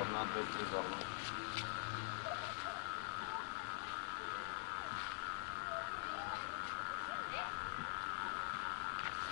Одна, две, три зона.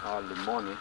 А, лимони.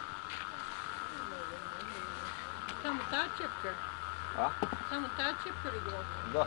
Само тази чепка. А? Само тази чепка ли гроза? Да.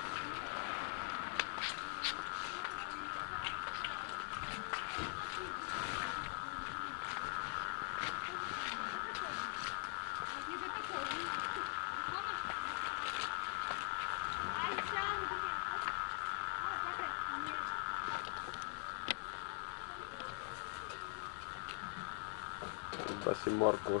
Това си морква.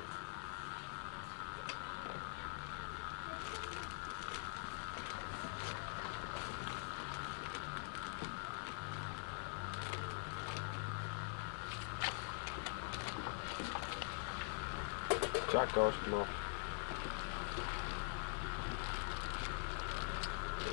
Чака още малко.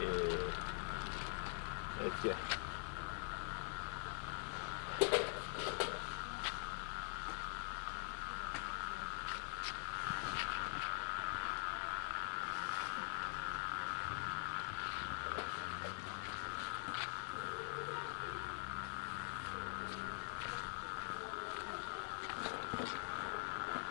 Е, е тя.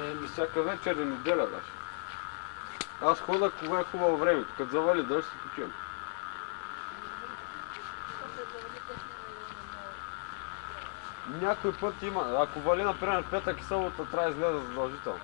Еми, всяка вечер е неделя даже. Аз хода, кога е хубаво време. Като завали дъжд, се почивам. Някой път има. Ако вали, например, петък и събота, трябва да излезе задължително.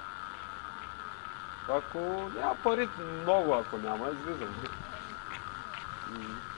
Ако няма пари много, ако няма, излизам. М.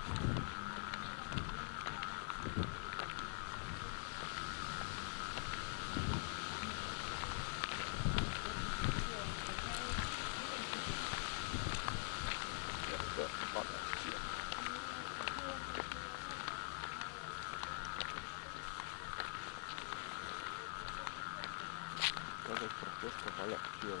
uważać prosto, ale pier.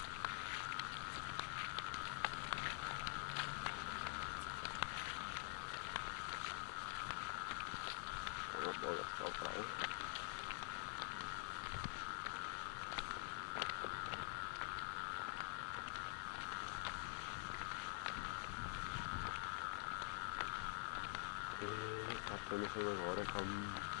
Tá, pelo celular agora, calma.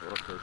Просто